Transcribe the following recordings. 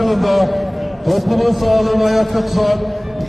yılında toplumun sağlığını ayakta tutan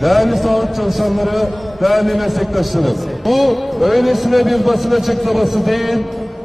değerli sağlık çalışanları, değerli meslektaşlarım. Bu öylesine bir basın açıklaması değil,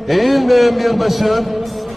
eğilmeyen bir başın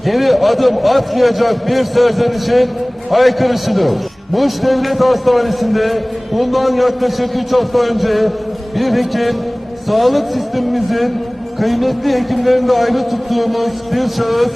geri adım atmayacak bir serzenişin haykırışıdır. Muş Devlet Hastanesi'nde bundan yaklaşık 3 hafta önce bir hekim sağlık sistemimizin kıymetli hekimlerinde ayrı tuttuğumuz bir şahıs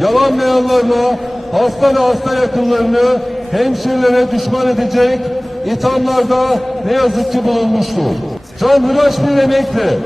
yalan beyanlarla hasta ve hasta yakınlarını hemşirelere düşman edecek ithamlarda ne yazık ki bulunmuştur. Can Hıraş bir emekli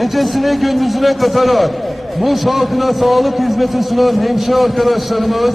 gecesini gündüzüne katarak Muş halkına sağlık hizmeti sunan hemşire arkadaşlarımız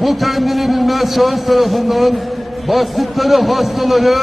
bu kendini bilmez şahıs tarafından baktıkları hastaları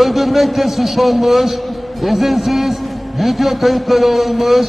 öldürmekle suçlanmış, izinsiz video kayıtları alınmış,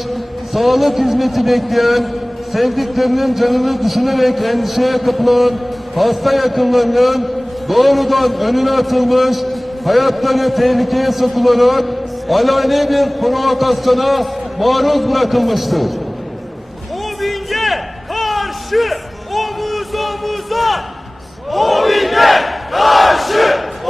sağlık hizmeti bekleyen, sevdiklerinin canını düşünerek endişeye kapılan hasta yakınlarının doğrudan önüne atılmış, hayatları tehlikeye sokularak alani bir provokasyona maruz bırakılmıştır.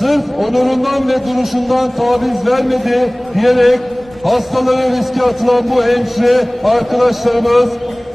Sırf onurundan ve duruşundan taviz vermedi diyerek hastalara riske atılan bu hemşire arkadaşlarımız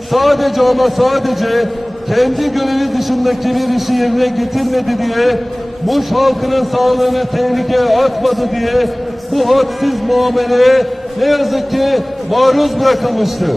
sadece ama sadece kendi görevi dışındaki bir işi yerine getirmedi diye Muş halkının sağlığını tehlikeye atmadı diye bu hadsiz muameleye ne yazık ki maruz bırakılmıştır.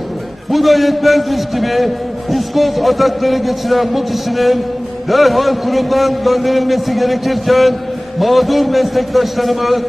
Bu da yetmezmiş gibi psikoz atakları geçiren bu kişinin derhal kurumdan gönderilmesi gerekirken mağdur meslektaşlarımız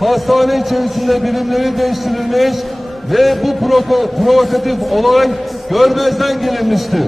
hastane içerisinde birimleri değiştirilmiş ve bu provo- provokatif olay görmezden gelinmiştir.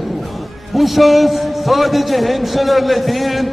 Bu şahıs sadece hemşirelerle değil,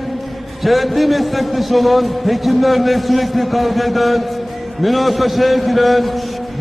kendi meslektaşı olan hekimlerle sürekli kavga eden, münakaşaya giren,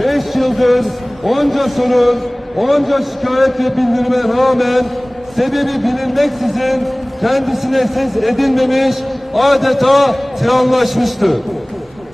beş yıldır onca sorun, onca şikayet ve bildirime rağmen sebebi bilinmeksizin kendisine ses edilmemiş, adeta tiranlaşmıştır.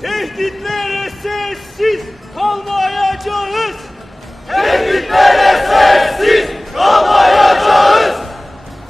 Tehditlere sessiz kalmayacağız. Tehditlere sessiz kalmayacağız.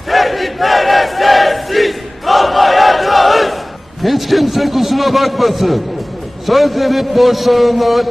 Tehditlere sessiz kalmayacağız. Hiç kimse kusura bakmasın. Söz verip borçlananlar,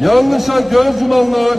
yanlışa göz yumanlar,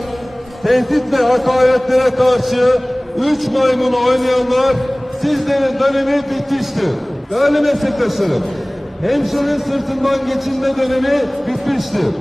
tehdit ve hakaretlere karşı üç maymun oynayanlar sizlerin dönemi bitmiştir. Değerli meslektaşlarım, hemşire sırtından geçinme dönemi bitmiştir.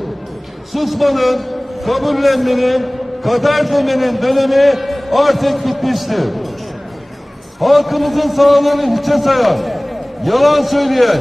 Susmanın, kabullenmenin, kader demenin dönemi artık bitmiştir. Halkımızın sağlığını hiçe sayan, yalan söyleyen,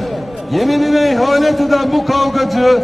yeminine ihanet eden bu kavgacı,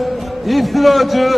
iftiracı,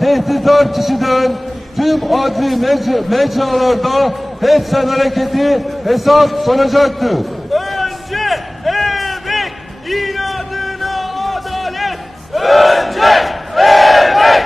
tehditkar kişiden tüm adli mec- mecralarda hep sen hareketi hesap soracaktır. Önce emek, inadına adalet. Önce emek,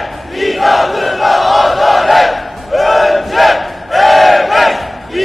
inadına adalet. Önce emek,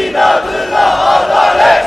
inadına adalet.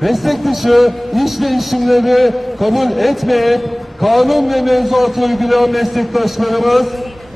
Meslek dışı iş ve işimleri kabul etmeyip kanun ve mevzuatı uygulayan meslektaşlarımız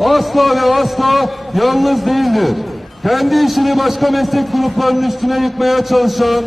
asla ve asla yalnız değildir. Kendi işini başka meslek gruplarının üstüne yıkmaya çalışan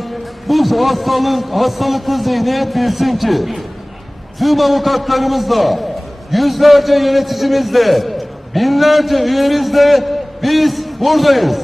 bu hastalık, hastalıklı zihniyet bilsin ki tüm avukatlarımızla, yüzlerce yöneticimizle, binlerce üyemizle biz buradayız.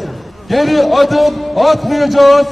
Geri adım atmayacağız,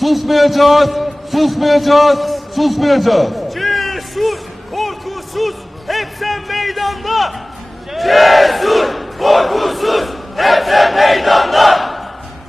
susmayacağız, susmayacağız, susmayacağız. Cesur, korkusuz, hep sen meydanda. Cesur, korkusuz, hepsi meydanda.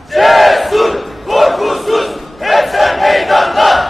Cesur, korkusuz, hepsi meydanda.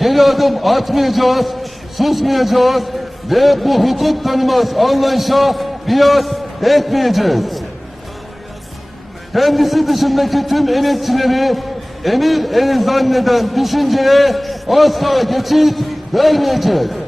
Geri adım atmayacağız, susmayacağız ve bu hukuk tanımaz anlayışa biat etmeyeceğiz. Kendisi dışındaki tüm emekçileri emir eli zanneden düşünceye asla geçit vermeyeceğiz.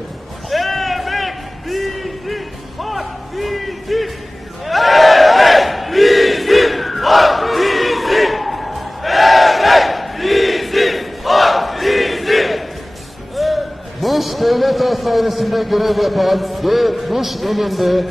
İlinde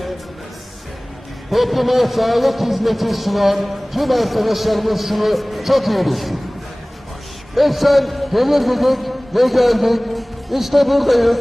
topluma sağlık hizmeti sunan tüm arkadaşlarımız şunu çok iyi bilsin. Hep sen gelir dedik ve geldik. İşte buradayız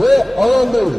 ve alandayız.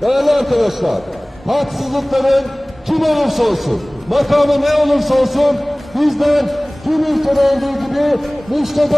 Değerli arkadaşlar, haksızlıkların kim olursa olsun, makamı ne olursa olsun bizden tüm ülkede olduğu gibi Muş'ta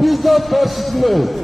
bizzat karşısındayız.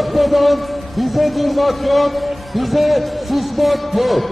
Yapmadan bize durmak yok, bize susmak yok.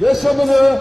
Yaşamını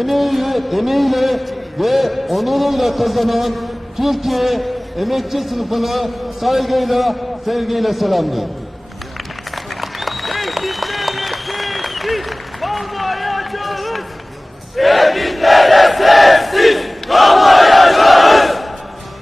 emeğiyle, emeğiyle ve onuruyla kazanan Türkiye emekçi sınıfına saygıyla, sevgiyle selamlıyorum. Tehditlere sessiz kalmayacağız. Tehditlere sessiz kalmayacağız.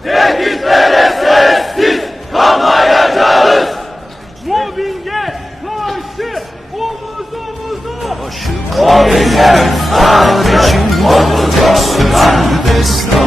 Tehditlere sessiz kalmayacağız. Mobbinge karşı omuz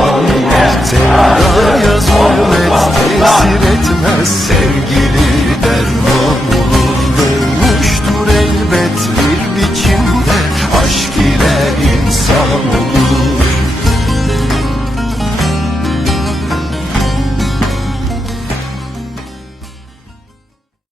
omuza. Sevdaya zulmet tesir etmez